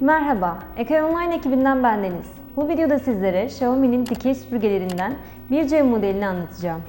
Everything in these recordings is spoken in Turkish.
Merhaba, Ekay Online ekibinden ben Deniz. Bu videoda sizlere Xiaomi'nin dikey süpürgelerinden bir C modelini anlatacağım.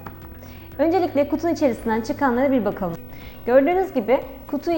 Öncelikle kutunun içerisinden çıkanlara bir bakalım. Gördüğünüz gibi kutu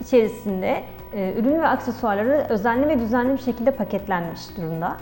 içerisinde e, ürün ve aksesuarları özenli ve düzenli bir şekilde paketlenmiş durumda.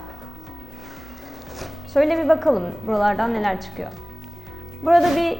Şöyle bir bakalım buralardan neler çıkıyor. Burada bir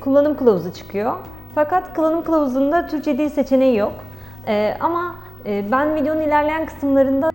kullanım kılavuzu çıkıyor. Fakat kullanım kılavuzunda Türkçe dil seçeneği yok. Ee, ama e, ben videonun ilerleyen kısımlarında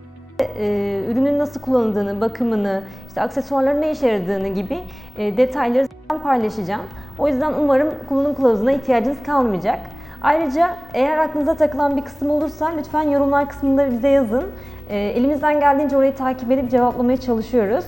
e, ürünün nasıl kullanıldığını, bakımını, işte aksesuarların ne işe yaradığını gibi e, detayları paylaşacağım. O yüzden umarım kullanım kılavuzuna ihtiyacınız kalmayacak. Ayrıca eğer aklınıza takılan bir kısım olursa lütfen yorumlar kısmında bize yazın. E, elimizden geldiğince orayı takip edip cevaplamaya çalışıyoruz.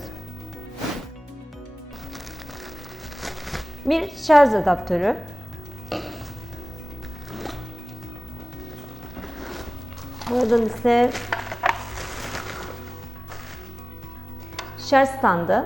Bir şarj adaptörü. Buradan ise şarj standı.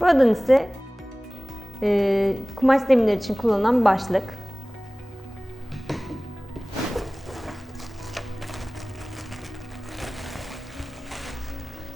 Buradan ise e, kumaş zeminler için kullanılan başlık.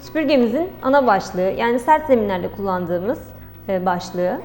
Süpürgemizin ana başlığı yani sert zeminlerde kullandığımız e, başlığı.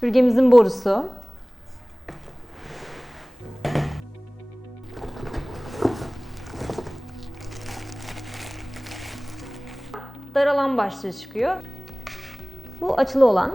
Süpürgemizin borusu. Daralan başlığı çıkıyor. Bu açılı olan.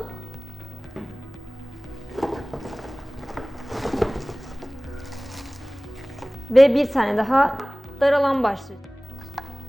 Ve bir tane daha daralan başlığı.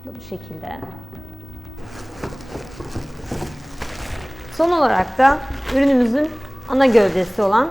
Bu şekilde. Son olarak da ürünümüzün ana gövdesi olan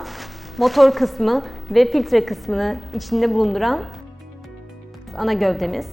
motor kısmı ve filtre kısmını içinde bulunduran ana gövdemiz.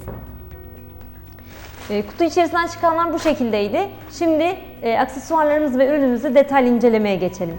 E, kutu içerisinden çıkanlar bu şekildeydi. Şimdi e, aksesuarlarımız ve ürünümüzü detaylı incelemeye geçelim.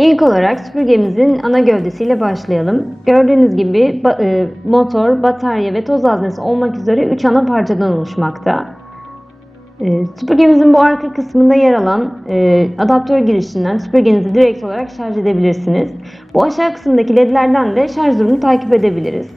İlk olarak süpürgemizin ana gövdesiyle başlayalım. Gördüğünüz gibi e, motor, batarya ve toz haznesi olmak üzere 3 ana parçadan oluşmakta. E, süpürgemizin bu arka kısmında yer alan e, adaptör girişinden süpürgenizi direkt olarak şarj edebilirsiniz. Bu aşağı kısımdaki ledlerden de şarj durumunu takip edebiliriz.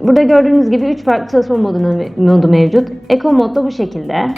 Burada gördüğünüz gibi 3 farklı çalışma modu mevcut. Eco modda bu şekilde.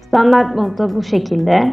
Standart modda bu şekilde.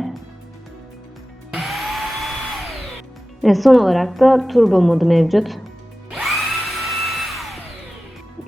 Ve son olarak da turbo modu mevcut.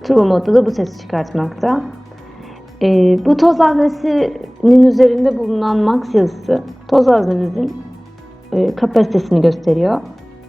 Turbo modda da bu sesi çıkartmakta. Ee, bu toz haznesinin üzerinde bulunan max yazısı toz haznemizin e, kapasitesini gösteriyor.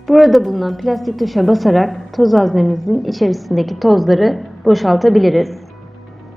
Burada bulunan plastik tuşa basarak toz haznemizin içerisindeki tozları boşaltabiliriz.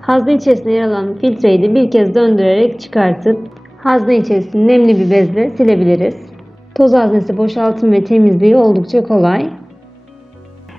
Hazne içerisinde yer alan filtreyi de bir kez döndürerek çıkartıp hazne içerisini nemli bir bezle silebiliriz. Toz haznesi boşaltım ve temizliği oldukça kolay.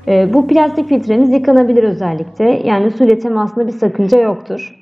Ee, bu plastik filtremiz yıkanabilir özellikle. Yani su ile temasında bir sakınca yoktur.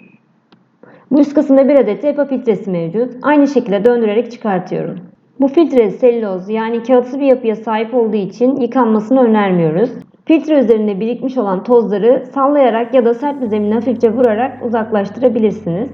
Bu üst kısımda bir adet EPA filtresi mevcut. Aynı şekilde döndürerek çıkartıyorum. Bu filtre selüloz yani kağıtsı bir yapıya sahip olduğu için yıkanmasını önermiyoruz. Filtre üzerinde birikmiş olan tozları sallayarak ya da sert bir zemine hafifçe vurarak uzaklaştırabilirsiniz.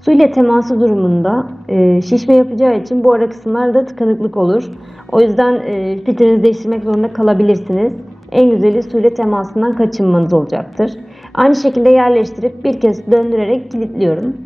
Su ile teması durumunda e, şişme yapacağı için bu ara kısımlarda tıkanıklık olur. O yüzden e, filtrenizi değiştirmek zorunda kalabilirsiniz. En güzeli su ile temasından kaçınmanız olacaktır. Aynı şekilde yerleştirip bir kez döndürerek kilitliyorum.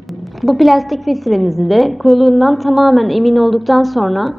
Bu plastik filtremizi de kuruluğundan tamamen emin olduktan sonra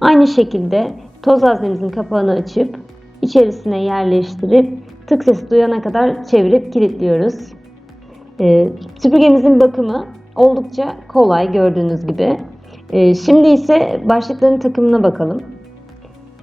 aynı şekilde toz haznemizin kapağını açıp içerisine yerleştirip tık sesi duyana kadar çevirip kilitliyoruz. Ee, süpürgemizin bakımı oldukça kolay gördüğünüz gibi. Ee, şimdi ise başlıkların takımına bakalım.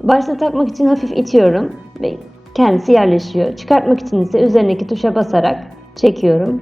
Başlığı takmak için hafif itiyorum ve kendisi yerleşiyor. Çıkartmak için ise üzerindeki tuşa basarak çekiyorum.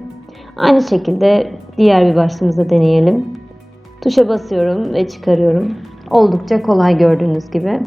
Aynı şekilde diğer bir başlığımıza deneyelim. Tuşa basıyorum ve çıkarıyorum. Oldukça kolay gördüğünüz gibi.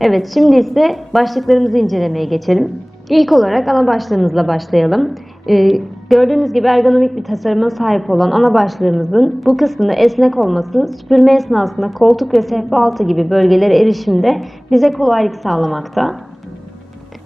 Evet şimdi ise başlıklarımızı incelemeye geçelim. İlk olarak ana başlığımızla başlayalım. Ee, Gördüğünüz gibi ergonomik bir tasarıma sahip olan ana başlığımızın bu kısmında esnek olması süpürme esnasında koltuk ve sehpa altı gibi bölgelere erişimde bize kolaylık sağlamakta.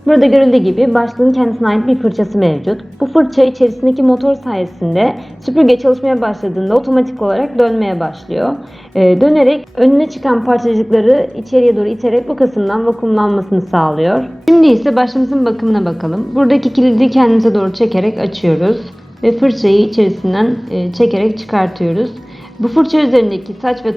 Burada görüldüğü gibi başlığın kendisine ait bir fırçası mevcut. Bu fırça içerisindeki motor sayesinde süpürge çalışmaya başladığında otomatik olarak dönmeye başlıyor. Ee, dönerek önüne çıkan parçacıkları içeriye doğru iterek bu kısımdan vakumlanmasını sağlıyor. Şimdi ise başlığımızın bakımına bakalım. Buradaki kilidi kendimize doğru çekerek açıyoruz ve fırçayı içerisinden e, çekerek çıkartıyoruz. Bu fırça üzerindeki saç ve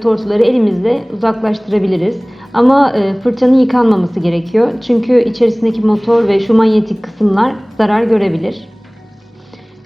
tortuları elimizle uzaklaştırabiliriz. Ama e, fırçanın yıkanmaması gerekiyor. Çünkü içerisindeki motor ve şu manyetik kısımlar zarar görebilir.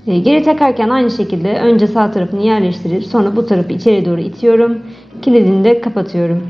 E, geri takarken aynı şekilde önce sağ tarafını yerleştirip sonra bu tarafı içeri doğru itiyorum. Kilidini de kapatıyorum.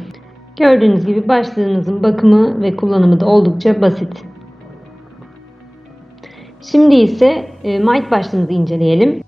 Gördüğünüz gibi başlığınızın bakımı ve kullanımı da oldukça basit. Şimdi ise e, mic başlığımızı inceleyelim.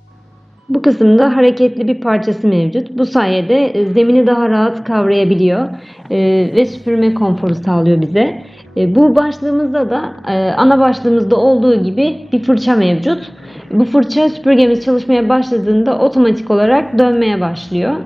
Bu kısımda hareketli bir parçası mevcut. Bu sayede e, zemini daha rahat kavrayabiliyor e, ve süpürme konforu sağlıyor bize. E, bu başlığımızda da ana başlığımızda olduğu gibi bir fırça mevcut. Bu fırça süpürgemiz çalışmaya başladığında otomatik olarak dönmeye başlıyor.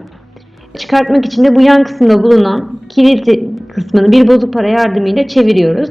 Çıkartmak için de bu yan kısımda bulunan kilit kısmını bir bozuk para yardımıyla çeviriyoruz.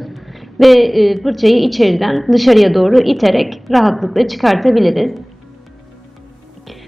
Ve fırçayı içeriden dışarıya doğru iterek rahatlıkla çıkartabiliriz.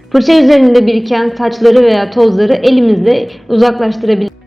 Fırça üzerinde biriken saçları veya tozları elimizle uzaklaştırabiliriz.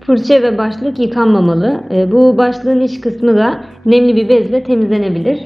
Fırça ve başlık yıkanmamalı. E, bu başlığın iç kısmı da nemli bir bezle temizlenebilir.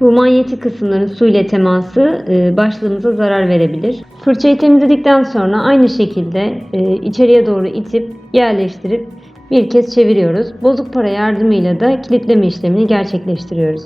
Bu manyetik kısımların su ile teması e, başlığımıza zarar verebilir. Fırçayı temizledikten sonra aynı şekilde e, içeriye doğru itip yerleştirip bir kez çeviriyoruz. Bozuk para yardımıyla da kilitleme işlemini gerçekleştiriyoruz.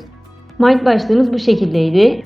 Mic başlığımız bu şekildeydi.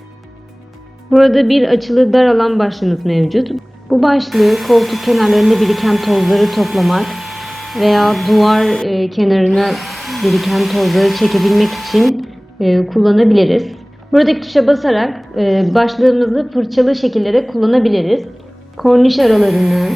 Burada bir açılı dar alan başlığımız mevcut. Bu başlığı koltuk kenarlarında biriken tozları toplamak veya duvar e, kenarına biriken tozları çekebilmek için e, kullanabiliriz. Buradaki tuşa basarak e, başlığımızı fırçalı şekillere kullanabiliriz. Korniş aralarını,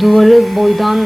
duvarı boydan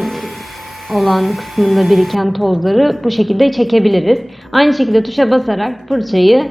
olan kısmında biriken tozları bu şekilde çekebiliriz. Aynı şekilde tuşa basarak fırçayı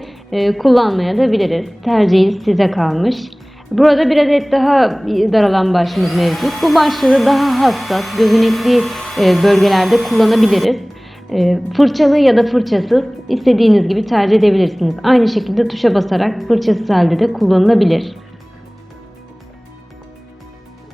kullanmaya da biliriz. Tercihiniz size kalmış. Burada bir adet daha daralan başlığımız mevcut. Bu başlığı daha hassas, gözenekli e, bölgelerde kullanabiliriz. E, fırçalı ya da fırçasız istediğiniz gibi tercih edebilirsiniz. Aynı şekilde tuşa basarak fırçasız halde de kullanılabilir.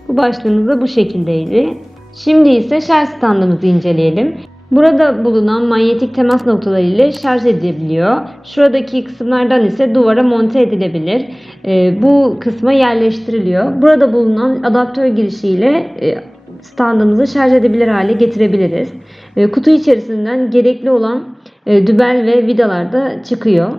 Bu başlığımız da bu şekildeydi. Şimdi ise şarj standımızı inceleyelim. Burada bulunan manyetik temas noktaları ile şarj edilebiliyor. Şuradaki kısımlardan ise duvara monte edilebilir. E, bu kısma yerleştiriliyor. Burada bulunan adaptör girişiyle e, standımızı şarj edebilir hale getirebiliriz. E, kutu içerisinden gerekli olan e, dübel ve vidalar da çıkıyor.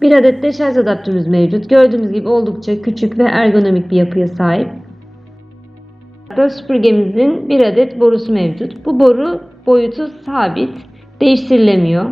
Bir adet de şarj adaptörümüz mevcut. Gördüğünüz gibi oldukça küçük ve ergonomik bir yapıya sahip da süpürgemizin bir adet borusu mevcut. Bu boru boyutu sabit, değiştirilemiyor.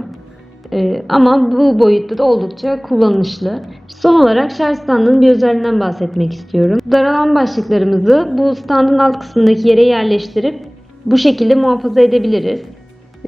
Ee, ama bu boyutta da oldukça kullanışlı. Son olarak şarj standının bir özelliğinden bahsetmek istiyorum. Daralan başlıklarımızı bu standın alt kısmındaki yere yerleştirip bu şekilde muhafaza edebiliriz.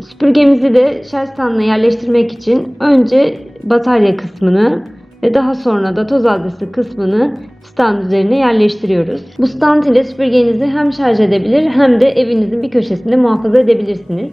Süpürgemizi de şarj standına yerleştirmek için önce batarya kısmını ve daha sonra da toz adresi kısmını stand üzerine yerleştiriyoruz. Bu stand ile süpürgenizi hem şarj edebilir hem de evinizin bir köşesinde muhafaza edebilirsiniz.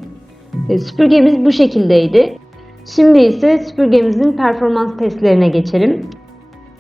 Süpürgemiz bu şekildeydi. Şimdi ise süpürgemizin performans testlerine geçelim.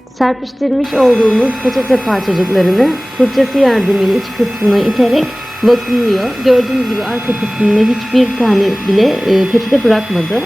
Serpiştirmiş olduğumuz peçete parçacıklarını fırçası yardımıyla iç kısmına iterek vakumluyor. Gördüğünüz gibi arka kısmında hiçbir tane bile e, peçete bırakmadı.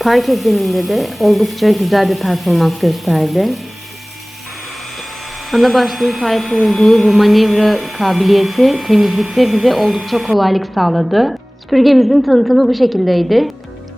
Parke zeminde de oldukça güzel bir performans gösterdi. Ana başlığın sahip olduğu bu manevra kabiliyeti temizlikte bize oldukça kolaylık sağladı. Süpürgemizin tanıtımı bu şekildeydi.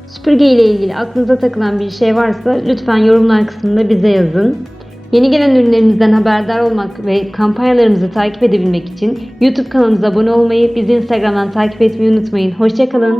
Süpürge ile ilgili aklınıza takılan bir şey varsa lütfen yorumlar kısmında bize yazın. Yeni gelen ürünlerimizden haberdar olmak ve kampanyalarımızı takip edebilmek için YouTube kanalımıza abone olmayı, bizi Instagram'dan takip etmeyi unutmayın. Hoşçakalın.